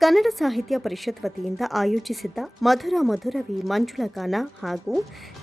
ಕನ್ನಡ ಸಾಹಿತ್ಯ ಪರಿಷತ್ ವತಿಯಿಂದ ಆಯೋಜಿಸಿದ್ದ ಮಧುರ ಮಧುರವಿ ಮಂಜುಳ ಗಾನ ಹಾಗೂ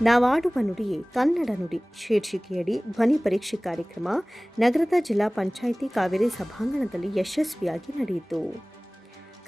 ನಾವಾಡುವ ನುಡಿಯೇ ಕನ್ನಡ ನುಡಿ ಶೀರ್ಷಿಕೆಯಡಿ ಧ್ವನಿ ಪರೀಕ್ಷೆ ಕಾರ್ಯಕ್ರಮ ನಗರದ ಜಿಲ್ಲಾ ಪಂಚಾಯಿತಿ ಕಾವೇರಿ ಸಭಾಂಗಣದಲ್ಲಿ ಯಶಸ್ವಿಯಾಗಿ ನಡೆಯಿತು.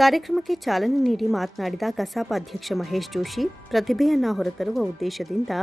ಕಾರ್ಯಕ್ರಮಕ್ಕೆ ಚಾಲನೆ ನೀಡಿ ಮಾತನಾಡಿದ ಕಸಾಪ ಅಧ್ಯಕ್ಷ ಮಹೇಶ್ ಜೋಶಿ, ಪ್ರತಿಭೆಯನ್ನು ಹೊರತರುವ ಉದ್ದೇಶದಿಂದ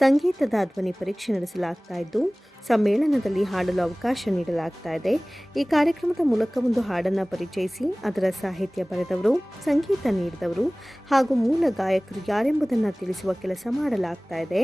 ಸಂಗೀತದ ಧ್ವನಿ ಪರೀಕ್ಷೆ ನಡೆಸಲಾಗ್ತಾ ಇದ್ದು, ಸಮ್ಮೇಳನದಲ್ಲಿ ಹಾಡಲು ಅವಕಾಶ ನೀಡಲಾಗ್ತಾ ಇದೆ. ಈ ಕಾರ್ಯಕ್ರಮದ ಮೂಲಕ ಒಂದು ಹಾಡನ್ನು ಪರಿಚಯಿಸಿ, ಅದರ ಸಾಹಿತ್ಯ ಬರೆದವರು, ಸಂಗೀತ ನೀಡಿದವರು ಹಾಗೂ ಮೂಲ ಗಾಯಕರು ಯಾರೆಂಬುದನ್ನು ತಿಳಿಸುವ ಕೆಲಸ ಮಾಡಲಾಗ್ತಾ ಇದೆ.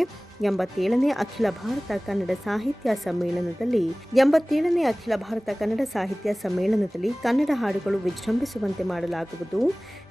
ಎಂಬತ್ತೇಳನೇ ಅಖಿಲ ಭಾರತ ಕನ್ನಡ ಸಾಹಿತ್ಯ ಸಮ್ಮೇಳನದಲ್ಲಿ, ಎಂಬತ್ತೇಳನೇ ಅಖಿಲ ಭಾರತ ಕನ್ನಡ ಸಾಹಿತ್ಯ ಸಮ್ಮೇಳನದಲ್ಲಿ ಕನ್ನಡ ಹಾಡುಗಳು ವಿಜೃಂಭಿಸುವಂತೆ ಮಾಡಲಾಗುವುದು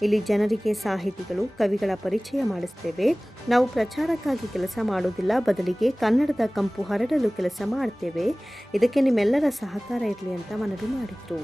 ಇಲ್ಲಿ ಜನರಿಗೆ ಸಾಹಿತಿಗಳು, ಕವಿಗಳ ಪರಿಚಯ ಮಾಡಿಸ್ತೇವೆ. ನಾವು ಪ್ರಚಾರಕ್ಕಾಗಿ ಕೆಲಸ ಮಾಡೋದಿಲ್ಲ ಬದಲಿಗೆ ಕನ್ನಡದ ಕಂಪು ಹರಡಲು ಕೆಲಸ ಮಾಡ್ತೇವೆ. ಇದಕ್ಕೆ ನಿಮ್ಮೆಲ್ಲರ ಸಹಕಾರ ಇರಲಿ ಅಂತ ಮನವಿ ಮಾಡಿದರು.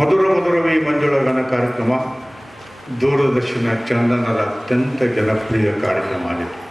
ಮಧುರ ಮಧುರವೇ ಮಂಜುಳ ಗಾನ ಕಾರ್ಯಕ್ರಮ. ದೂರದರ್ಶನ ಚಂದನದ ಅತ್ಯಂತ ಜನಪ್ರಿಯ ಕಾರ್ಯಕ್ರಮ ಆಗಿದೆ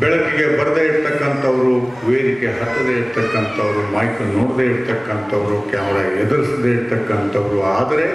ಬೆಳಕಿಗೆ ಬರದೇ ಇರ್ತಕ್ಕಂಥವ್ರು, ವೇದಿಕೆ ಹತ್ತದೇ ಇರ್ತಕ್ಕಂಥವ್ರು, ಮೈಕ್ ನೋಡದೇ ಇರ್ತಕ್ಕಂಥವ್ರು, ಕ್ಯಾಮ್ರಾ ಎದುರಿಸದೇ ಇರ್ತಕ್ಕಂಥವ್ರು. ಆದರೆ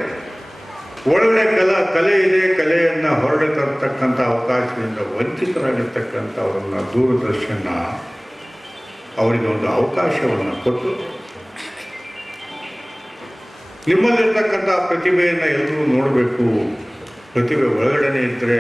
ಒಳ್ಳೆ ಕಲಾ, ಕಲೆ ಇದೆ. ಕಲೆಯನ್ನು ಹೊರಡೆ ತರ್ತಕ್ಕಂಥ ಅವಕಾಶದಿಂದ ವಂಚಿತರಾಗಿರ್ತಕ್ಕಂಥವ್ರನ್ನ ದೂರದರ್ಶನ ಅವರಿಗೆ ಒಂದು ಅವಕಾಶವನ್ನು ಕೊಟ್ಟು, ನಿಮ್ಮಲ್ಲಿರ್ತಕ್ಕಂಥ ಪ್ರತಿಭೆಯನ್ನು ಎಲ್ಲರೂ ನೋಡಬೇಕು. ಪ್ರತಿಭೆ ಒಳಗಡೆ ಇದ್ದರೆ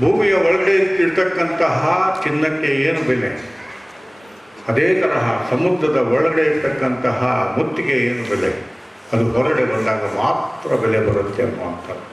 ಭೂಮಿಯ ಒಳಗಡೆ ಇರ್ತಕ್ಕಂತಹ ಚಿನ್ನಕ್ಕೆ ಏನು ಬೆಲೆ? ಅದೇ ತರಹ ಸಮುದ್ರದ ಒಳಗಡೆ ಇರ್ತಕ್ಕಂತಹ ಮುತ್ತಿಗೆ ಏನು ಬೆಲೆ? ಅದು ಹೊರಗಡೆ ಬಂದಾಗ ಮಾತ್ರ ಬೆಲೆ ಬರುತ್ತೆ ಅನ್ನುವಂಥದ್ದು.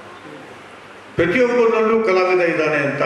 ಪ್ರತಿಯೊಬ್ಬರಲ್ಲೂ ಕಲಾವಿದ ಇದ್ದಾನೆ ಅಂತ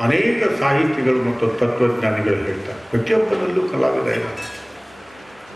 ಅನೇಕ ಸಾಹಿತಿಗಳು ಮತ್ತು ತತ್ವಜ್ಞಾನಿಗಳು ಹೇಳ್ತಾರೆ. ಪ್ರತಿಯೊಬ್ಬರಲ್ಲೂ ಕಲಾವಿದ ಇದ್ದಾನೆ.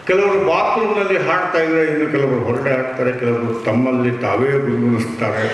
ಕೆಲವರು ಬಾತ್ರೂಮ್ನಲ್ಲಿ ಹಾಡ್ತಾ ಇದ್ದಾರೆ ಇನ್ನು ಕೆಲವರು ಹೊರಗಡೆ ಹಾಡ್ತಾರೆ, ಕೆಲವರು ತಮ್ಮಲ್ಲಿ ತಾವೇ ಗುರುಗಿಸ್ತಾರೆ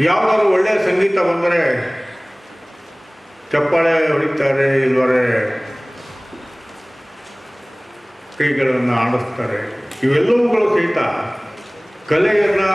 ಯಾವ್ದಾದ್ರು ಒಳ್ಳೆಯ ಸಂಗೀತ ಬಂದರೆ ಚಪ್ಪಾಳೆ ಹೊಡಿತಾರೆ ಇಲ್ಲವರೆ ಕೈಗಳನ್ನು ಆಡಿಸ್ತಾರೆ. ಇವೆಲ್ಲವುಗಳು ಸಹಿತ ಕಲೆಯನ್ನು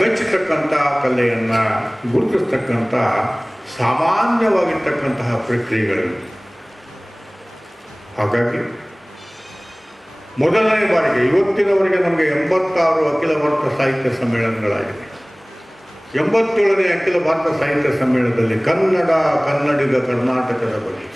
ಮೆಚ್ಚತಕ್ಕಂಥ ಕಲೆಯನ್ನು ಗುರುತಿಸ್ತಕ್ಕಂಥ, ಸಾಮಾನ್ಯವಾಗಿರ್ತಕ್ಕಂತಹ ಪ್ರಕ್ರಿಯೆಗಳು. ಹಾಗಾಗಿ ಮೊದಲನೇ ಬಾರಿಗೆ, ಇವತ್ತಿನವರೆಗೆ ನಮಗೆ ಎಂಬತ್ತಾರು ಅಖಿಲ ಭಾರತ ಸಾಹಿತ್ಯ ಸಮ್ಮೇಳನಗಳಾಗಿದೆ ಎಂಬತ್ತೇಳನೇ ಅಖಿಲ ಭಾರತ ಸಾಹಿತ್ಯ ಸಮ್ಮೇಳನದಲ್ಲಿ ಕನ್ನಡ, ಕನ್ನಡಿಗ ಕರ್ನಾಟಕದ ಬಗ್ಗೆ.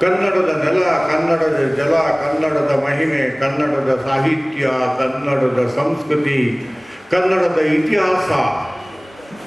ಕನ್ನಡದ ನೆಲ, ಕನ್ನಡದ ಜಲ, ಕನ್ನಡದ ಮಹಿಮೆ, ಕನ್ನಡದ ಸಾಹಿತ್ಯ, ಕನ್ನಡದ ಸಂಸ್ಕೃತಿ, ಕನ್ನಡದ ಇತಿಹಾಸ.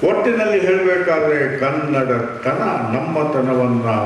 ಒಟ್ಟಿನಲ್ಲಿ ಹೇಳಬೇಕಾದ್ರೆ ಕನ್ನಡತನ, ನಮ್ಮತನವನ್ನು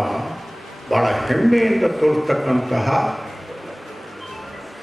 ಬಹಳ ಹೆಮ್ಮೆಯಿಂದ ತೋರಿಸ್ತಕ್ಕಂತಹ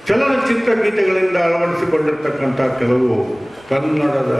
ಚಲನಚಿತ್ರ ಗೀತೆಗಳಿಂದ ಅಳವಡಿಸಿಕೊಂಡಿರ್ತಕ್ಕಂಥ ಕೆಲವು ಕನ್ನಡದ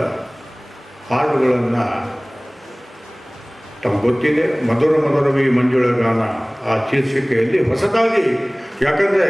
ಹಾಡುಗಳನ್ನು ತಮಗೆ ಗೊತ್ತಿದೆ. ಮಧುರ ಮಧುರವಿ ಮಂಜುಳ ಗಾನ ಆ ಶೀರ್ಷಿಕೆಯಲ್ಲಿ ಹೊಸದಾಗಿ, ಯಾಕಂದರೆ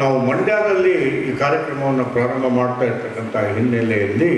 ನಾವು ಮಂಡ್ಯದಲ್ಲಿ ಈ ಕಾರ್ಯಕ್ರಮವನ್ನು ಪ್ರಾರಂಭ ಮಾಡ್ತಾ ಇರ್ತಕ್ಕಂಥ ಹಿನ್ನೆಲೆಯಲ್ಲಿ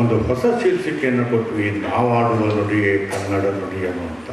ಒಂದು ಹೊಸ ಶೀರ್ಷಿಕೆಯನ್ನು ಕೊಟ್ವಿ ನಾವಾಡುವ ನುಡಿಯೇ ಕನ್ನಡ ನುಡಿ ಅಂತ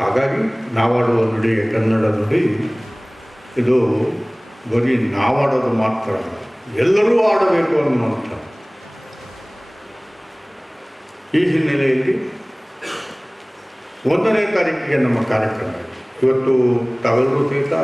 ಹಾಗಾಗಿ ನಾವಾಡುವ ನುಡಿಯೇ ಕನ್ನಡ ನುಡಿ, ಇದು ಬರೀ ನಾವಾಡೋದು ಮಾತ್ರ ಎಲ್ಲರೂ ಆಡಬೇಕು ಅನ್ನುವಂಥ ಈ ಹಿನ್ನೆಲೆಯಲ್ಲಿ ಒಂದನೇ ತಾರೀಕಿಗೆ ನಮ್ಮ ಕಾರ್ಯಕ್ರಮ. ಇವತ್ತು ತಾವೆಲ್ಲರೂ ಸಹಿತ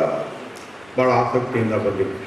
ಭಾಳ ಆಸಕ್ತಿಯಿಂದ ಬಂದಿದ್ದೀವಿ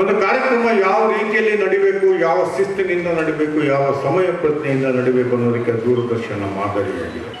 ಒಂದು ಕಾರ್ಯಕ್ರಮ ಯಾವ ರೀತಿಯಲ್ಲಿ ನಡಿಬೇಕು, ಯಾವ ಶಿಸ್ತಿನಿಂದ ನಡಿಬೇಕು, ಯಾವ ಸಮಯ ಪ್ರಜ್ಞೆಯಿಂದ ನಡಿಬೇಕು ಅನ್ನೋದಕ್ಕೆ ದೂರದರ್ಶನ ಮಾದರಿಯಾಗಿದೆ.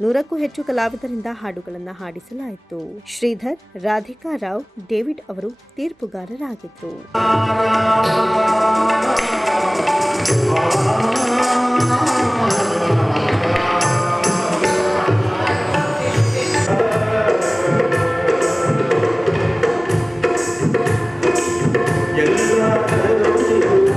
ನೂರಕ್ಕೂ ಹೆಚ್ಚು ಕಲಾವಿದರಿಂದ ಹಾಡುಗಳನ್ನು ಹಾಡಿಸಲಾಯಿತು. ಶ್ರೀಧರ್ ರಾಧಿಕಾ ರಾವ್ ಡೇವಿಡ್ ಅವರು ತೀರ್ಪುಗಾರರಾಗಿದ್ದರು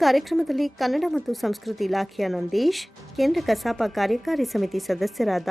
ಕಾರ್ಯಕ್ರಮದಲ್ಲಿ ಕನ್ನಡ ಮತ್ತು ಸಂಸ್ಕೃತಿ ಇಲಾಖೆಯ ನಂದೀಶ್, ಕೇಂದ್ರ ಕಸಾಪ ಕಾರ್ಯಕಾರಿ ಸಮಿತಿ ಸದಸ್ಯರಾದ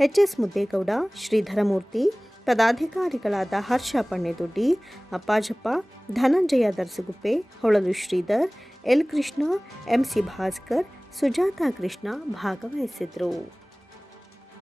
ಎಚ್ ಎಸ್ ಮುದ್ದೇಗೌಡ, ಶ್ರೀಧರಮೂರ್ತಿ, ಪದಾಧಿಕಾರಿಗಳಾದ ಹರ್ಷ ಪಣ್ಣೆದೊಡ್ಡಿ, ಅಪ್ಪಾಜಪ್ಪ, ಧನಂಜಯ ದರ್ಸಗುಪ್ಪೆ ಹೊಳಲು ಶ್ರೀಧರ್, ಎಲ್ ಕೃಷ್ಣ ಎಂಸಿ ಭಾಸ್ಕರ್, ಸುಜಾತಾ ಕೃಷ್ಣ ಭಾಗವಹಿಸಿದ್ರು.